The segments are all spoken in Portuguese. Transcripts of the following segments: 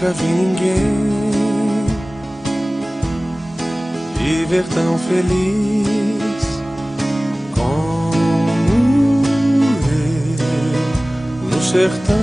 Nunca vi ninguém viver tão feliz como eu no sertão.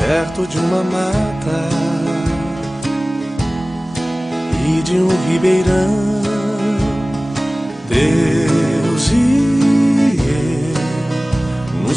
Perto de uma mata e de um ribeirão,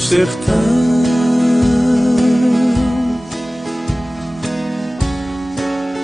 sertão.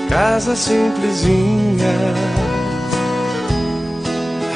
Casa simplesinha,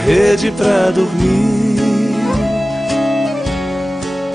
rede pra dormir.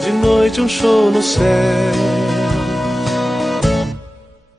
De noite um show no céu,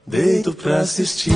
deito pra assistir.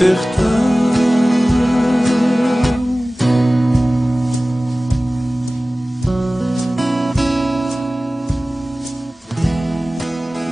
Sertão.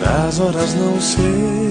Das horas não sei,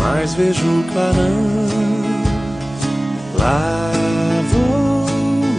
mas vejo o clarão. Lá vou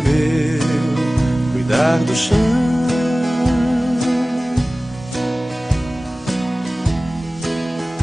eu cuidar do chão.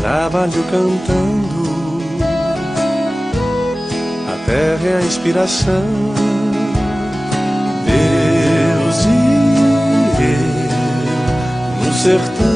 Trabalho cantando, a terra é a inspiração. Deus e eu no sertão.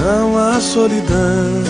Não há solidão,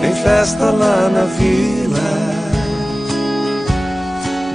tem festa lá na vila.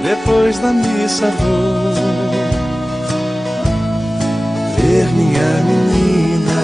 Depois da missa vou minha menina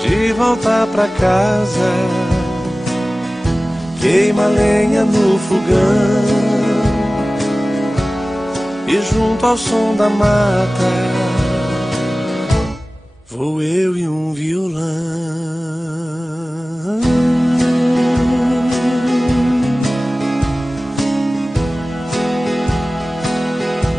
de volta pra casa. Queima lenha no fogão e junto ao som da mata vou eu e um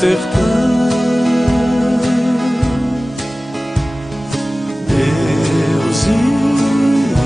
sertão. Deus e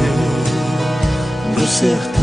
eu no sertão.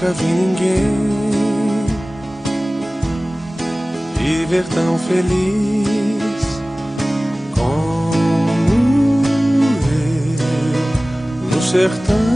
Nunca vi ninguém viver tão feliz como eu no sertão.